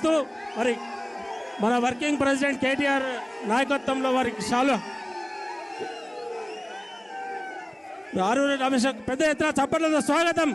తెలియజేస్తూ మరి మన వర్కింగ్ ప్రెసిడెంట్ కేటీఆర్ నాయకత్వంలో వారికి చాలా ఆరూరి రమేష్ పెద్ద ఎత్తున చప్పట్లతో స్వాగతం.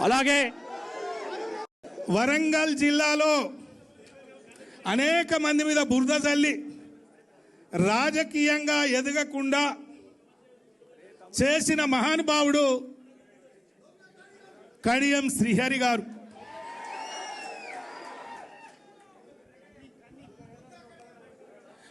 అలాగే వరంగల్ జిల్లాలో అనేక మంది మీద బురద చల్లి రాజకీయంగా ఎదగకుండా చేసిన మహానుభావుడు కడియం శ్రీహరి గారు.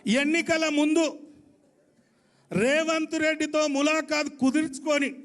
ఎన్నికల ముందు రేవంత్ రెడ్డితో ములాఖాత్ కుదుర్చుకొని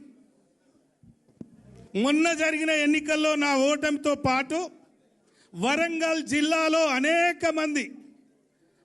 మొన్న జరిగిన ఎన్నికల్లో నా ఓటమితో పాటు వరంగల్ జిల్లాలో అనేక మంది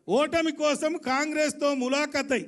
ఓటమి కోసం కాంగ్రెస్తో ములాఖతై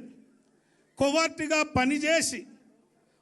కొవర్ట్గా పనిచేసి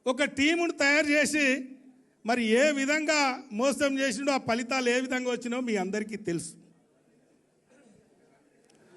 ఒక టీమును తయారు చేసి మరి ఏ విధంగా మోసం చేసినో ఆ ఫలితాలు ఏ విధంగా వచ్చినో మీ అందరికీ తెలుసు.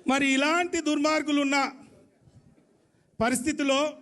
మరి ఇలాంటి దుర్మార్గులు ఉన్న పరిస్థితిలో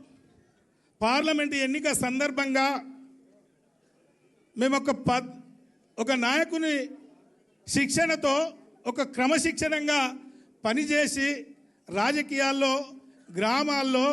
పార్లమెంటు ఎన్నిక సందర్భంగా మేము ఒక పద్ ఒక నాయకుని శిక్షణతో ఒక క్రమశిక్షణంగా పనిచేసి రాజకీయాల్లో గ్రామాల్లో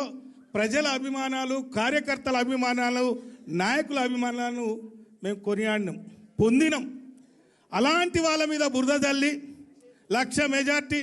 ప్రజల అభిమానాలు కార్యకర్తల అభిమానాలు నాయకుల అభిమానాలను మేము కొనియాడినాం పొందినాం. అలాంటి వాళ్ళ మీద బురద తల్లి లక్ష మెజార్టీ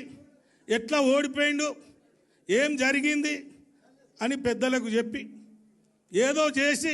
ఎట్లా ఓడిపోయిండు ఏం జరిగింది అని పెద్దలకు చెప్పి ఏదో చేసి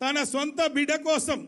తన సొంత బిడ్డ కోసం.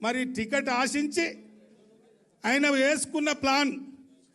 మరి టికెట్ ఆశించి ఆయన వేసుకున్న ప్లాన్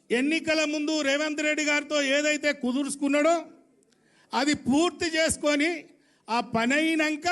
ఎన్నికల ముందు రేవంత్ రెడ్డి గారితో ఏదైతే కుదుర్చుకున్నాడో అది పూర్తి చేసుకొని ఆ పని అయినాక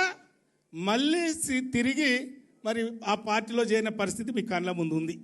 మళ్ళీ తిరిగి మరి ఆ పార్టీలో చేరిన పరిస్థితి మీ కళ్ళ ముందు ఉంది.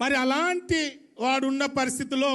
మరి అలాంటి వాడున్న పరిస్థితిలో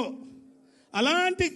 అలాంటి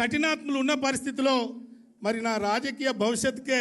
కఠినాత్ములు ఉన్న పరిస్థితిలో మరి నా రాజకీయ భవిష్యత్తుకే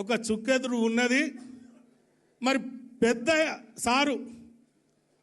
ఒక చుక్కెదురు ఉన్నది. మరి పెద్ద సారు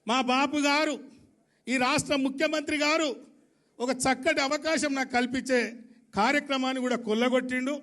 మా బాపు గారు ఈ రాష్ట్ర ముఖ్యమంత్రి గారు ఒక చక్కటి అవకాశం నాకు కల్పించే కార్యక్రమాన్ని కూడా కొల్లగొట్టిండు.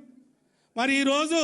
మరి ఈరోజు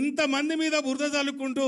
ఇంతమంది మీద బురద చల్లుకుంటూ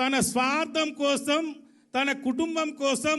తన స్వార్థం కోసం తన కుటుంబం కోసం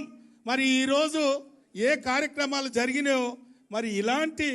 మరి ఈరోజు ఏ కార్యక్రమాలు జరిగినాయో మరి ఇలాంటి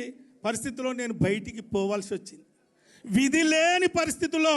పరిస్థితిలో నేను బయటికి పోవాల్సి వచ్చింది. విధి లేని పరిస్థితుల్లో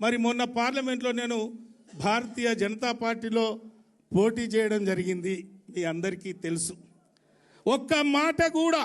మరి మొన్న పార్లమెంట్లో నేను భారతీయ జనతా పార్టీలో పోటీ చేయడం జరిగింది మీ అందరికీ తెలుసు. ఒక్క మాట కూడా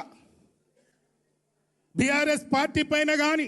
బీఆర్ఎస్ పార్టీ పైన కానీ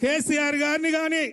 కేసీఆర్ గారిని కానీ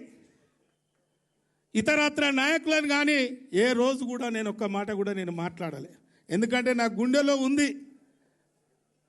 ఇతరత్ర నాయకులను కానీ ఏ రోజు కూడా నేను ఒక్క మాట కూడా నేను మాట్లాడలే. ఎందుకంటే నా గుండెలో ఉంది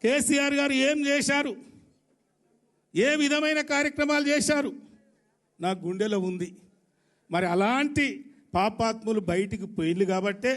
కేసీఆర్ గారు ఏం చేశారు ఏ విధమైన కార్యక్రమాలు చేశారు నా గుండెలో ఉంది. మరి అలాంటి పాపాత్ములు బయటికి పోయిళ్ళు కాబట్టే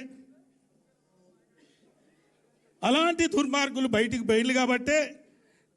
అలాంటి దుర్మార్గులు బయటికి బయలు కాబట్టే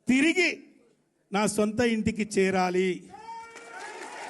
తిరిగి నా సొంత ఇంటికి చేరాలి.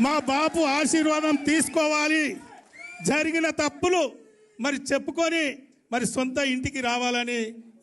మా బాపు ఆశీర్వాదం తీసుకోవాలి. జరిగిన తప్పులు మరి చెప్పుకొని మరి సొంత ఇంటికి రావాలని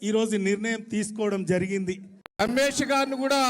ఈరోజు నిర్ణయం తీసుకోవడం జరిగింది. రమేష్ గారిని కూడా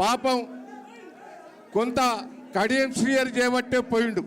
పాపం కొంత కడియం శ్రీయర్ చేయబట్టే పోయిండు.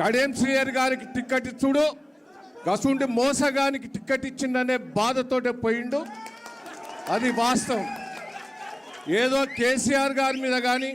కడియం శ్రీయర్ గారికి టిక్కెట్ ఇచ్చుడు గసుండి మోసగానికి టిక్కెట్ ఇచ్చిండనే బాధతోటే పోయిండు. అది వాస్తవం. ఏదో కేసీఆర్ గారి మీద కానీ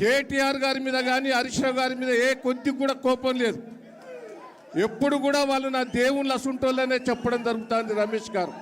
కేటీఆర్ గారి మీద కానీ హరీష్ గారి మీద ఏ కొద్ది కూడా కోపం లేదు. ఎప్పుడు కూడా వాళ్ళు నా దేవుళ్ళు అసుంటోళ్ళనే చెప్పడం జరుగుతుంది రమేష్ గారు.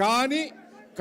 కానీ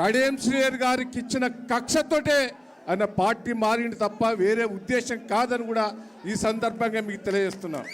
కడియం శ్రీయర్ గారికి ఇచ్చిన కక్షతోటే ఆయన పార్టీ మారింది తప్ప వేరే ఉద్దేశం కాదని కూడా ఈ సందర్భంగా మీకు తెలియజేస్తున్నాను